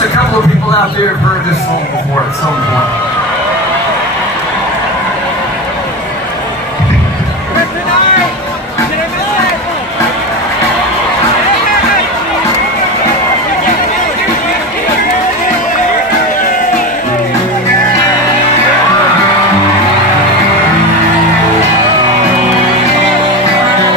least a couple of people out there have heard this song before at some point.